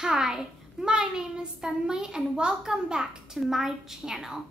Hi, my name is Tanmayee and welcome back to my channel.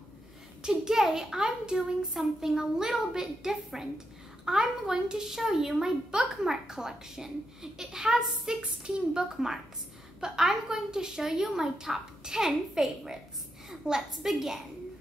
Today I'm doing something a little bit different. I'm going to show you my bookmark collection. It has 16 bookmarks, but I'm going to show you my top 10 favorites. Let's begin.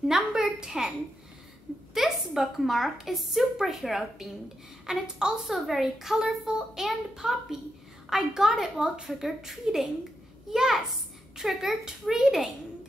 Number 10. This bookmark is superhero themed and it's also very colorful and. I got it while trick-or-treating. Yes, trick-or-treating.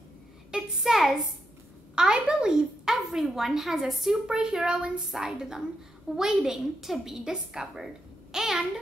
It says, I believe everyone has a superhero inside them, waiting to be discovered. And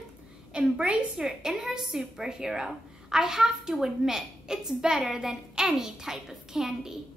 embrace your inner superhero. I have to admit, it's better than any type of candy.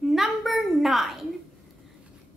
Number nine.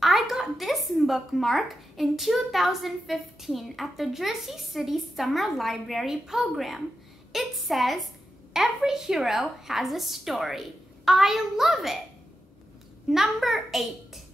I got this bookmark in 2015 at the Jersey City Summer Library program. It says, Every hero has a story. I love it. Number 8.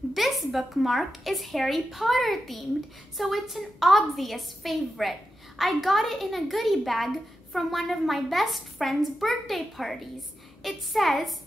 This bookmark is Harry Potter themed, so it's an obvious favorite. I got it in a goodie bag from one of my best friend's birthday parties. It says,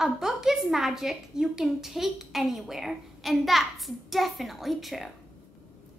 a book is magic you can take anywhere, and that's definitely true.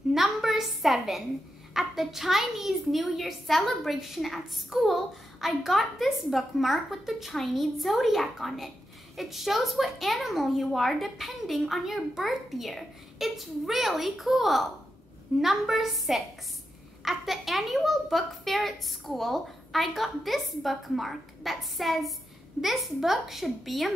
Number seven, at the Chinese New Year celebration at school, I got this bookmark with the Chinese zodiac on it. It shows what animal you are depending on your birth year. It's really cool. Number six, at the annual book fair at school, I got this bookmark that says, this book should be a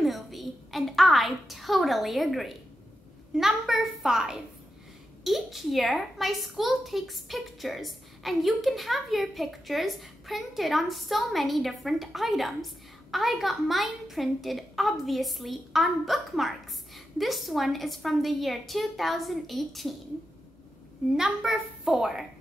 movie, and I totally agree. Number five. Each year, my school takes pictures, and you can have your pictures printed on so many different items. I got mine printed, obviously, on bookmarks. This one is from the year 2018. Number four.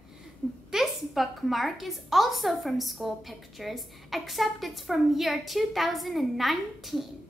This bookmark is also from school pictures, except it's from year 2019.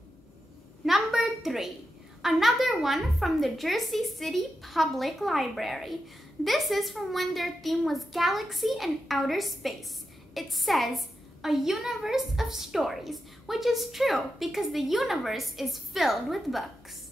Number three, another one from the Jersey City Public Library. This is from when their theme was galaxy and outer space. It says, a universe of stories, which is true because the universe is filled with books.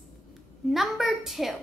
Number two,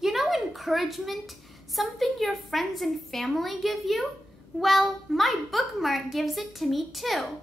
you know encouragement Something your friends and family give you? Well, my bookmark gives it to me too.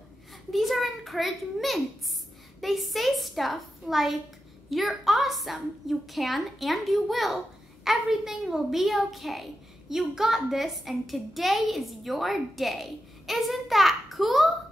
These are encouragements. They say stuff like, you're awesome, you can and you will. Everything will be okay. You got this and today is your day. Isn't that cool?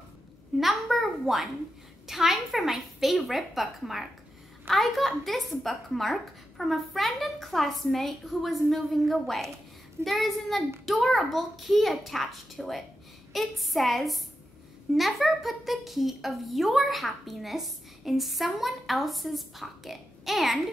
Number one, time for my favorite bookmark. I got this bookmark from a friend and classmate who was moving away. There is an adorable key attached to it. It says, Never put key of your happiness in someone else's pocket. And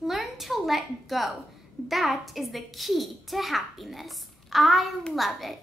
learn to let go. That is the key to happiness. I love it.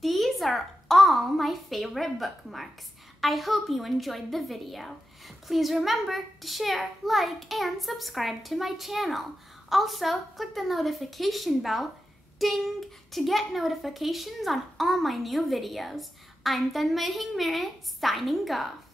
These are all my favorite bookmarks. I hope you enjoyed the video. Please remember to share, like, and subscribe to my channel. Also, click the notification bell, ding, to get notifications on all my new videos. I'm Tanmayee Hingmire, signing off.